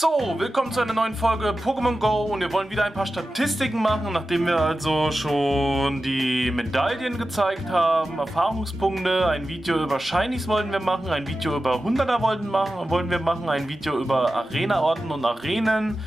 So, willkommen zu einer neuen Folge Pokémon Go und wir wollen wieder ein paar Statistiken machen, nachdem wir also schon die Medaillen gezeigt haben, Erfahrungspunkte, ein Video über Shinies wollten wir machen, ein Video über 100er wollten, machen, wollten wir machen, ein Video über Arena-Orten und Arenen,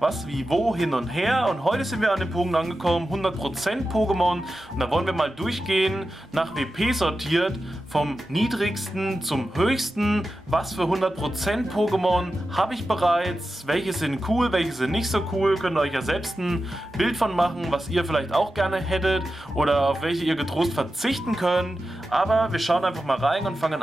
was, wie, wo, hin und her. Und heute sind wir an dem Punkt angekommen, 100% Pokémon. Und da wollen wir mal durchgehen, nach WP sortiert, vom niedrigsten zum höchsten. Was für 100% Pokémon habe ich bereits? Welche sind cool, welche sind nicht so cool? Könnt ihr euch ja selbst ein Bild von machen, was ihr vielleicht auch gerne hättet oder auf welche ihr getrost verzichten könnt. Aber wir schauen einfach mal rein und fangen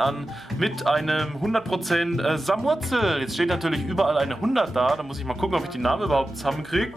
an mit einem 100% äh, Samurzel. Jetzt steht natürlich überall eine 100 da. Da muss ich mal gucken, ob ich die Namen überhaupt zusammenkriege.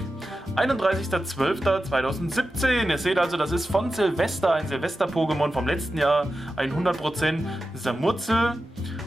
31.12.2017. Ihr seht also, das ist von Silvester, ein Silvester-Pokémon vom letzten Jahr, ein 100% Samurzel.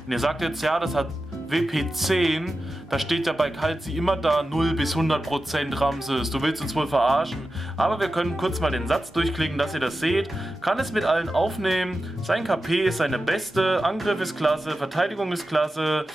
Und ihr sagt jetzt, ja, das hat WP10, da steht ja bei Kalzi immer da 0 bis 100% Ramses. Du willst uns wohl verarschen. Aber wir können kurz mal den Satz durchklicken, dass ihr das seht. Kann es mit allen aufnehmen. Sein KP ist seine beste. Angriff ist klasse. Verteidigung ist klasse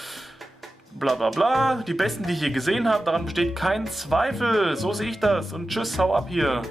bla bla bla. Die besten, die ich hier gesehen habe, daran besteht kein Zweifel. So sehe ich das. Und tschüss, hau ab hier.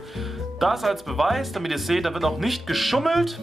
Das als Beweis, damit ihr seht, da wird auch nicht geschummelt.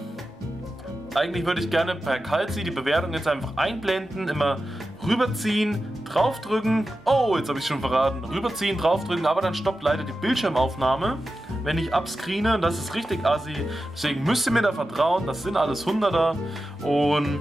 Eigentlich würde ich gerne per Kalzi die Bewertung jetzt einfach einblenden, immer rüberziehen, draufdrücken. Oh, jetzt habe ich schon verraten. Rüberziehen, draufdrücken, aber dann stoppt leider die Bildschirmaufnahme, wenn ich abscreene. Das ist richtig assi. Deswegen müsst ihr mir da vertrauen. Das sind alles Hunderter. Und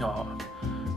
ja,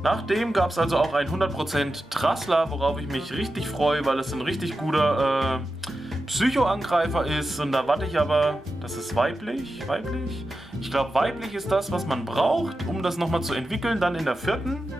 Nachdem gab es also auch ein 100% Trassler, worauf ich mich richtig freue, weil es ein richtig guter äh, Psycho-Angreifer ist. Und da warte ich aber, das ist weiblich, weiblich. Ich glaube, weiblich ist das, was man braucht, um das nochmal zu entwickeln, dann in der vierten.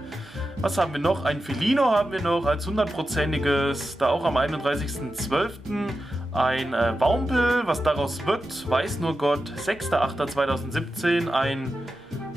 Was haben wir noch? Ein Felino haben wir noch als 100%iges, da auch am 31.12. Ein äh, Waumpel, was daraus wird, weiß nur Gott. 6.8.2017 ein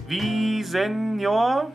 Visenior.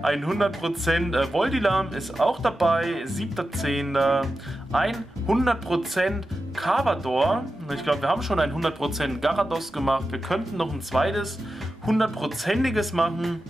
Ein 100% äh, Voldilam ist auch dabei. 7.10. Ein 100% Cavador. Ich glaube, wir haben schon ein 100% Garados gemacht. Wir könnten noch ein zweites 100%iges machen.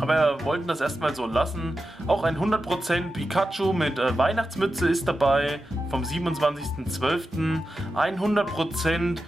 Aber wir wollten das erstmal so lassen. Auch ein 100% Pikachu mit äh, Weihnachtsmütze ist dabei. Vom 27.12. Ein 100%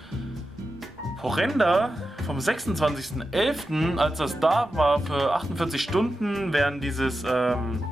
Horrenda vom 26.11., als das da war für 48 Stunden, während dieses, ähm,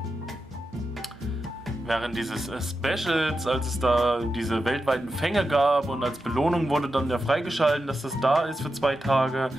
während dieses äh, Specials, als es da diese weltweiten Fänge gab und als Belohnung wurde dann ja freigeschalten, dass das da ist für zwei Tage.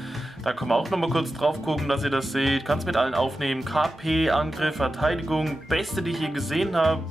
Da können wir auch nochmal kurz drauf gucken, dass ihr das seht. Kannst mit allen aufnehmen. KP, Angriff, Verteidigung, beste, die ich je gesehen habe.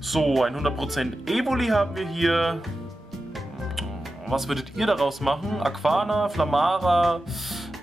So, 100% Evoli haben wir hier. Was würdet ihr daraus machen? Aquana, Flamara,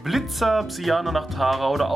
Blitzer, Psyana Nachtara oder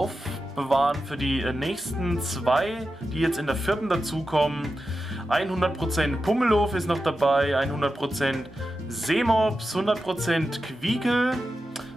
aufbewahren für die äh, nächsten zwei, die jetzt in der vierten dazukommen? 100% Pummelow ist noch dabei, 100% Seemops, 100% Quiekel.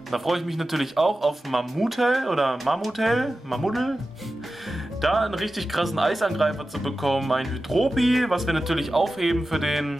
Da freue ich mich natürlich auch auf Mammutel oder Mammutel, Mammudel. Da einen richtig krassen Eisangreifer zu bekommen, ein Hydropi, was wir natürlich aufheben für den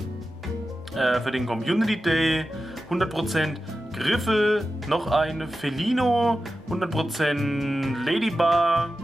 äh, für den Community Day. 100% Griffel, noch ein Felino, 100% Ladybar,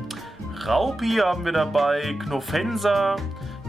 Raupi haben wir dabei, Knofensa,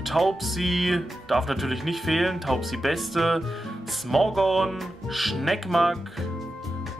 Taubsi, darf natürlich nicht fehlen, Taubsi Beste, Smogon, Schneckmack,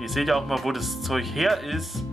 ihr seht ja auch mal, wo das Zeug her ist,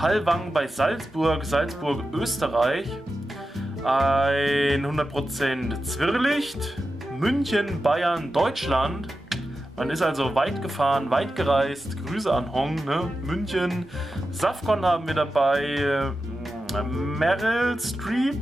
Hallwang bei Salzburg, Salzburg, Österreich, ein 100% Zwirrlicht, München, Bayern, Deutschland. Man ist also weit gefahren, weit gereist. Grüße an Hong, ne? München. Safcon haben wir dabei. Äh, Meryl Streep.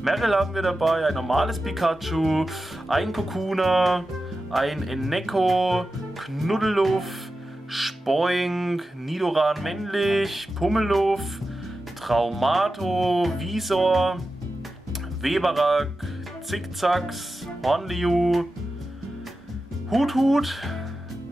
Meryl haben wir dabei. Ein normales Pikachu. Ein Kokuna. Ein Eneko. Knuddeluff. Spoing. Nidoran männlich. Pummeluff. Traumato. Visor. Weberak. Zickzacks, Hornliu, Hut Hut,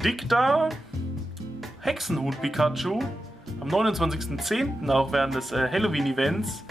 Dicta, Hexenhut Pikachu, am 29.10. auch während des äh, Halloween-Events.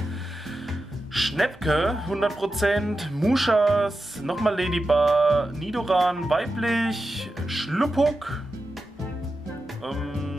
Schnäppke 100%, Mushas, nochmal Ladybar, Nidoran weiblich, Schluppuk, ähm,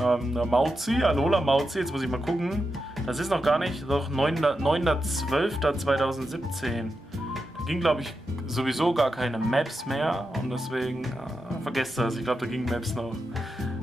ähm, Mauzi, Alola Mauzi, jetzt muss ich mal gucken. Das ist noch gar nicht, doch 9.12.2017. Da ging, glaube ich, sowieso gar keine Maps mehr und deswegen äh, vergesst das. Ich glaube, da gingen Maps noch.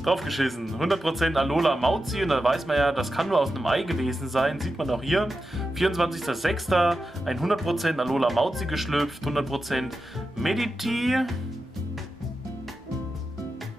Draufgeschissen. 100% Alola Mauzi und da weiß man ja, das kann nur aus einem Ei gewesen sein. Sieht man auch hier. 24.06. ein 100% Alola Mauzi geschlüpft, 100% Mediti.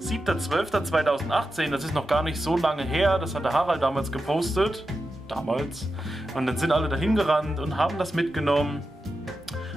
7.12.2018, das ist noch gar nicht so lange her, das hat der Harald damals gepostet. Damals. Und dann sind alle dahin gerannt und haben das mitgenommen.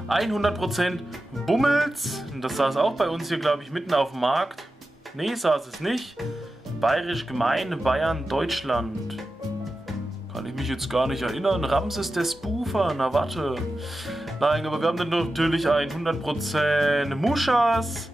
100% Bummels, das saß auch bei uns hier, glaube ich, mitten auf dem Markt. Nee, saß es nicht. Bayerisch Gemeinde Bayern, Deutschland. Kann ich mich jetzt gar nicht erinnern. Ramses der Spoofer, na warte. Nein, aber wir haben dann natürlich ein 100% Muschas,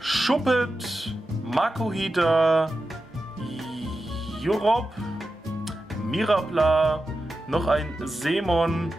Schuppet, Makuhita, Jurop, Mirapla, noch ein Semon,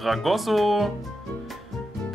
Dragosso,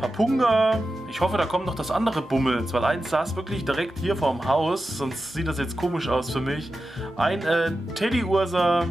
Papunga. Ich hoffe, da kommt noch das andere Bummels, weil eins saß wirklich direkt hier vorm Haus, sonst sieht das jetzt komisch aus für mich. Ein äh, Teddy Ursa,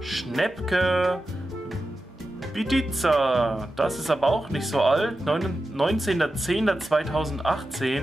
Schnäppke, Bidiza. Das ist aber auch nicht so alt. 19.10.2018.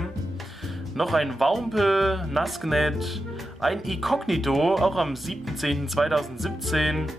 Noch ein Waumpe, Nasknet, ein Inkognito, auch am 7.10.2017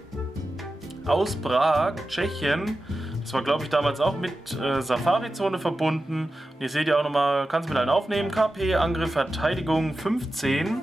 aus Prag, Tschechien. Das war, glaube ich, damals auch mit äh, Safari-Zone verbunden. Und ihr seht ja auch nochmal, kannst du mit allen aufnehmen. KP, Angriff, Verteidigung 15.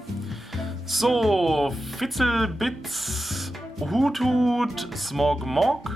So, Fitzelbitz, Hutut, Smogmog,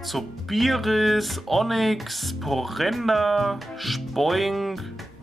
Sobiris, Onyx, Porenda, Spoing,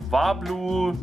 Wablu,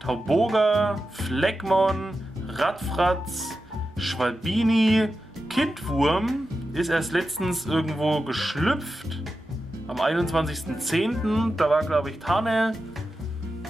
Tauboga, Fleckmon, Radfratz, Schwalbini, Kindwurm ist erst letztens irgendwo geschlüpft. Am 21.10. Da war, glaube ich, Tane.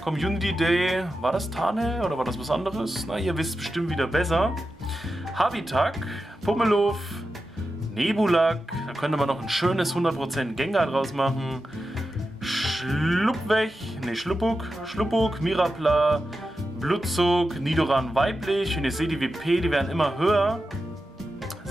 Community Day. War das Tane oder war das was anderes? Na, ihr wisst bestimmt wieder besser. Habitak, Pummeluff, Nebulak. Da könnte man noch ein schönes 100% Gengar draus machen. Schlupwech, ne, Schluppuk, Schluppuk, Mirapla, Blutzug, Nidoran weiblich. Und ihr seht, die WP, die werden immer höher.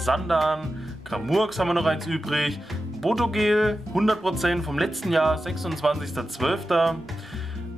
Sandan, Gramurks haben wir noch eins übrig, Botogel 100% vom letzten Jahr, 26.12.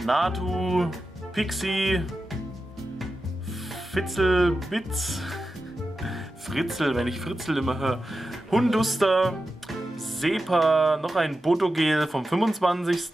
Natu, Pixie, Fitzel, Bitz, Fritzel, wenn ich Fritzel immer höre, Hunduster, Sepa, noch ein Botogel vom 25.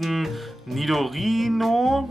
Nidorino,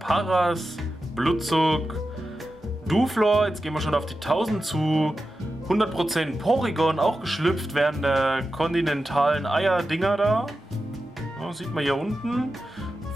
Paras, Blutzug, Duflor, jetzt gehen wir schon auf die 1000 zu. 100% Porygon auch geschlüpft während der kontinentalen Eier-Dinger da. Ja, sieht man hier unten.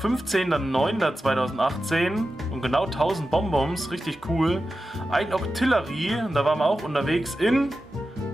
15.09.2018 und genau 1000 Bonbons, richtig cool. Ein Octillery, da waren wir auch unterwegs in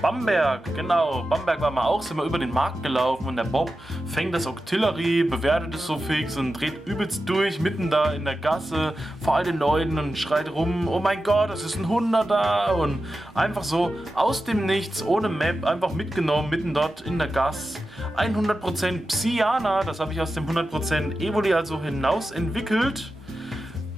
Bamberg, genau. Bamberg war mal auch, sind wir über den Markt gelaufen und der Bob fängt das Octillery, bewertet es so fix und dreht übelst durch, mitten da in der Gasse, vor all den Leuten und schreit rum, oh mein Gott, das ist ein Hunderter und einfach so aus dem Nichts, ohne Map, einfach mitgenommen, mitten dort in der Gasse. 100% Psyana, das habe ich aus dem 100% Evoli also hinaus entwickelt.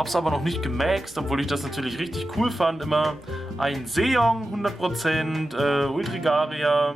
Hab's aber noch nicht gemaxt, obwohl ich das natürlich richtig cool fand immer. Ein Seong 100%, äh, Ultrigaria.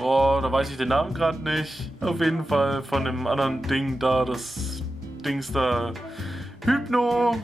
Oh, da weiß ich den Namen gerade nicht. Auf jeden Fall von dem anderen Ding da, das Dings da. Hypno.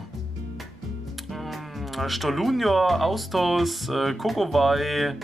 Hm, Stolunior, Austos, äh, Kokowai,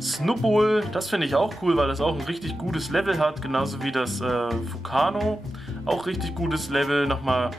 Snubbull. Das finde ich auch cool, weil das auch ein richtig gutes Level hat, genauso wie das äh, Fukano. Auch richtig gutes Level. Nochmal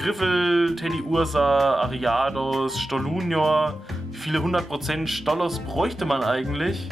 Griffel, Teddy Ursa, Ariados, Stolunior. Wie viele 100% Stollos bräuchte man eigentlich?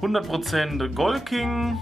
100% Golking,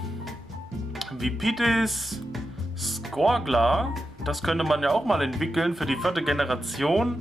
Vipitis, Skorgla. Das könnte man ja auch mal entwickeln für die vierte Generation.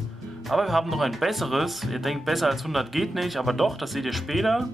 Aber wir haben noch ein besseres. Ihr denkt, besser als 100 geht nicht, aber doch, das seht ihr später.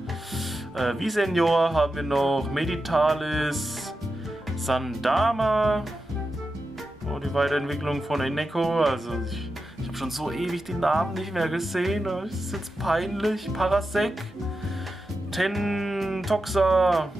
Äh, Visenior haben wir noch, Meditalis, Sandama, Oh, die Weiterentwicklung von Eneco. Also ich, ich habe schon so ewig den Namen nicht mehr gesehen. Das ist jetzt peinlich. Parasec, Tentoxa,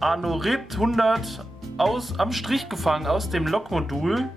Anorit 100 aus, am Strich gefangen aus dem Lokmodul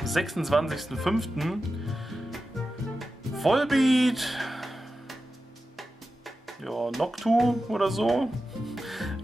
am 26.05. Volbeat. Ja, Noctu oder so.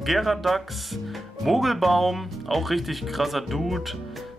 Geradax, Mogelbaum, auch richtig krasser Dude.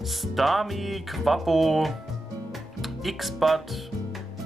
Stami, Quappo, Xbat,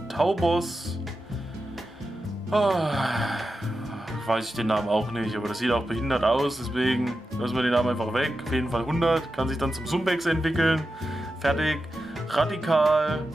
Taubos. Oh, weiß ich den Namen auch nicht, aber das sieht auch behindert aus, deswegen lassen wir den Namen einfach weg. Auf jeden Fall 100, kann sich dann zum Sumbex entwickeln. Fertig. Radikal,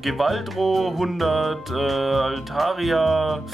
Gewaldro 100, äh, Altaria,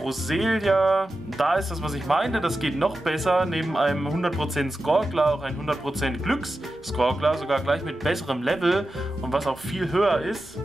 Roselia. Da ist das, was ich meinte. Das geht noch besser. Neben einem 100% Skorgler auch ein 100% Glücks-Skorgler, sogar gleich mit besserem Level und was auch viel höher ist.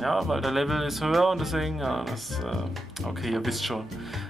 Ja, weil der Level ist höher und deswegen, ja, das, äh, okay, ihr wisst schon.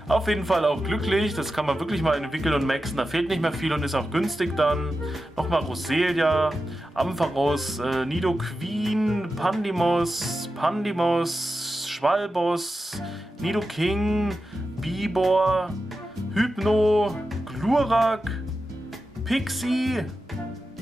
Auf jeden Fall auch glücklich, das kann man wirklich mal entwickeln und maxen, da fehlt nicht mehr viel und ist auch günstig dann. Nochmal Roselia, Ampharos, äh, Nido Queen, Pandimos, Pandimos, Schwalbos, Nido King, Bibor, Hypno, Glurak, Pixie,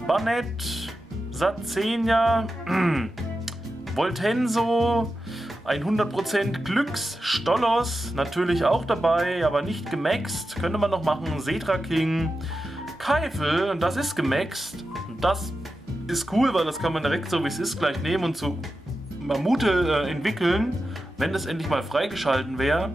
Banett, Satzenia, Voltenso, 100% Glücks, Stollos natürlich auch dabei, aber nicht gemaxt. Könnte man noch machen. Setra King, Keifel, das ist gemaxt. Das ist cool, weil das kann man direkt so wie es ist gleich nehmen und zu Mammute äh, entwickeln, wenn das endlich mal freigeschalten wäre.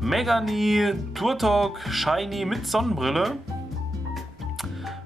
Megani, Turtok, Shiny mit Sonnenbrille.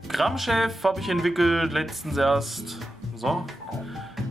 Gramchef habe ich entwickelt, letztens erst. So,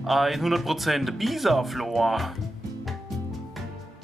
100% Bisa-Flor.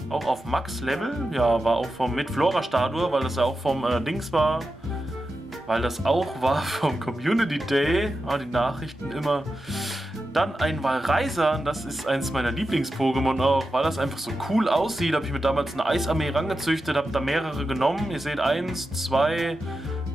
Auch auf Max-Level. Ja, war auch vom mit Flora-Statue, weil das ja auch vom äh, Dings war. Weil das auch war vom Community Day. Ah, die Nachrichten immer. Dann ein Walreiser, das ist eins meiner Lieblings-Pokémon auch, weil das einfach so cool aussieht. Habe ich mir damals eine Eisarmee rangezüchtet, habe da mehrere genommen. Ihr seht eins, zwei,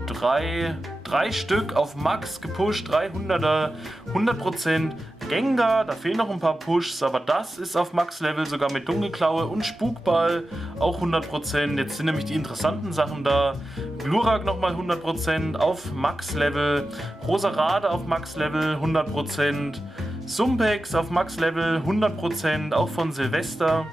drei, drei Stück auf Max gepusht, 300er, 100% Gengar, da fehlen noch ein paar Pushs, aber das ist auf Max-Level sogar mit Dunkelklaue und Spukball auch 100%. Jetzt sind nämlich die interessanten Sachen da. Glurak nochmal 100% auf Max-Level, Rosarade auf Max-Level 100%, Sumpex auf Max-Level 100%, auch von Silvester.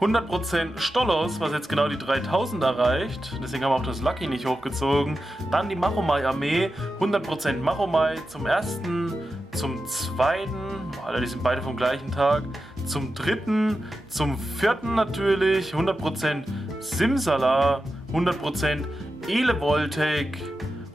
100% Stollos, was jetzt genau die 3000 erreicht. Deswegen haben wir auch das Lucky nicht hochgezogen. Dann die Maromai-Armee, 100% Maromai zum ersten, zum zweiten, Alter, die sind beide vom gleichen Tag, zum dritten, zum vierten natürlich, 100% Simsala, 100% Elevoltec,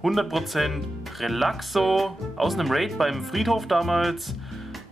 100% Relaxo aus einem Raid beim Friedhof damals,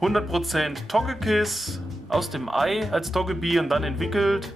100% Togekiss, aus dem Ei als Togebi und dann entwickelt.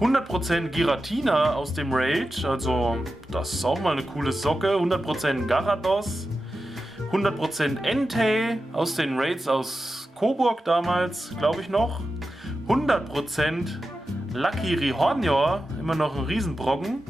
100% Giratina aus dem Raid, also das ist auch mal eine coole Socke. 100% Garados. 100% Entei aus den Raids aus Coburg damals, glaube ich noch. 100% Lucky Rihornior, immer noch ein Riesenbrocken.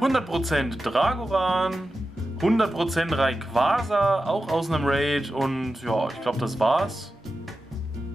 100% Dragoran, 100% Rayquaza, auch aus einem Raid und ja, ich glaube, das war's.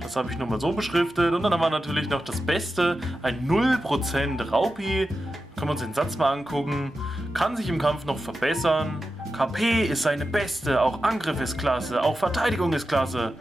Das habe ich nochmal so beschriftet. Und dann haben wir natürlich noch das Beste, ein 0% Raupi. Können wir uns den Satz mal angucken. Kann sich im Kampf noch verbessern. KP ist seine beste, auch Angriff ist klasse, auch Verteidigung ist klasse.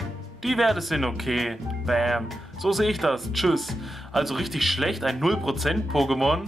Die Werte sind okay. Bam. So sehe ich das. Tschüss. Also richtig schlecht, ein 0% Pokémon.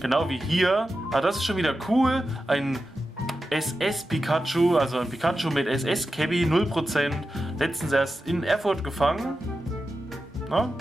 Genau wie hier. Ah, das ist schon wieder cool. Ein SS Pikachu, also ein Pikachu mit SS Cabby, 0%. Letztens erst in Erfurt gefangen. Na?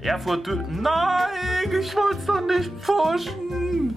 Erfurt. Nein, ich wollte es doch nicht pushen.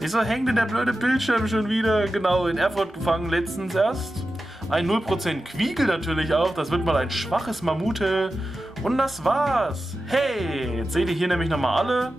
Wieso hängt denn der blöde Bildschirm schon wieder? Genau, in Erfurt gefangen letztens erst. Ein 0% Quiegel natürlich auch. Das wird mal ein schwaches Mammute. Und das war's. Hey, jetzt seht ihr hier nämlich nochmal alle.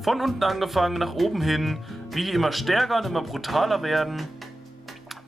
Von unten angefangen, nach oben hin. Wie die immer stärker und immer brutaler werden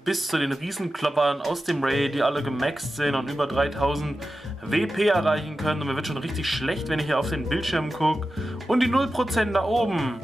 bis zu den Riesenkloppern aus dem Raid, die alle gemaxt sind und über 3000 WP erreichen können. Und mir wird schon richtig schlecht, wenn ich hier auf den Bildschirm gucke. Und die 0% da oben.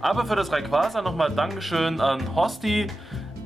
Aber für das Rayquaza nochmal Dankeschön an Hosti,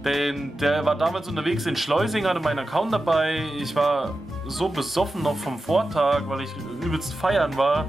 denn der war damals unterwegs in Schleusing, hatte meinen Account dabei. Ich war so besoffen noch vom Vortag, weil ich übelst feiern war.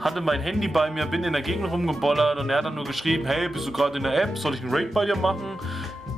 Hatte mein Handy bei mir, bin in der Gegend rumgebollert und er hat dann nur geschrieben, hey, bist du gerade in der App, soll ich einen Raid bei dir machen?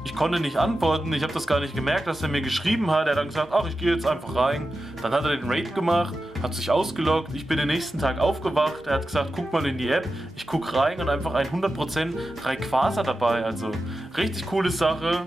ich konnte nicht antworten, ich habe das gar nicht gemerkt, dass er mir geschrieben hat. Er hat dann gesagt, ach, ich gehe jetzt einfach rein. Dann hat er den Raid gemacht, hat sich ausgeloggt. Ich bin den nächsten Tag aufgewacht. Er hat gesagt, guck mal in die App. Ich guck rein und einfach ein 100% Rayquaza dabei. Also richtig coole Sache.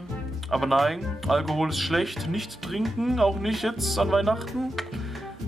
Aber nein, Alkohol ist schlecht. Nicht trinken, auch nicht jetzt an Weihnachten.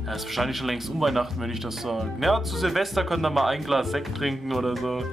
Ja, ist wahrscheinlich schon längst um Weihnachten, wenn ich das sage. Ja, zu Silvester könnt ihr mal ein Glas Sekt trinken oder so.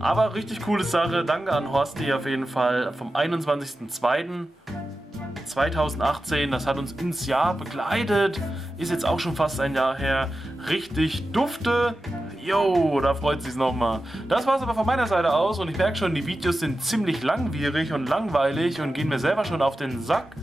Aber richtig coole Sache. Danke an Horsti auf jeden Fall vom 21.02.2018. Das hat uns ins Jahr begleitet. Ist jetzt auch schon fast ein Jahr her. Richtig dufte. Jo, da freut sich's nochmal. Das war's aber von meiner Seite aus und ich merke schon, die Videos sind ziemlich langwierig und langweilig und gehen mir selber schon auf den Sack.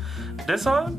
Deshalb,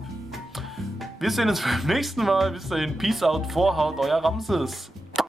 wir sehen uns beim nächsten Mal. Bis dahin, Peace out, Vorhaut, euer Ramses.